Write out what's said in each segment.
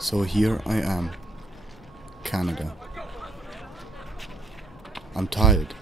So here I am, Canada. I'm tired,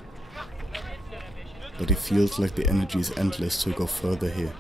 but it feels like the energy is endless to go further here.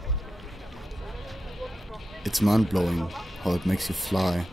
It's mind blowing how it makes you fly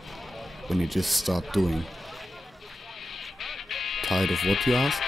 when you just start doing. Tired of what you ask?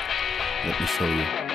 Let me show you.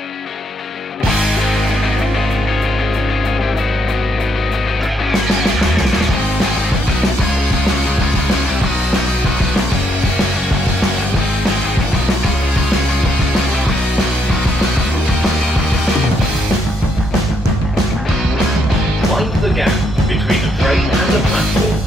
Find the gap between the train and the platform.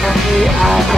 Kami uh,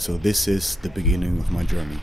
So this is the beginning of my journey.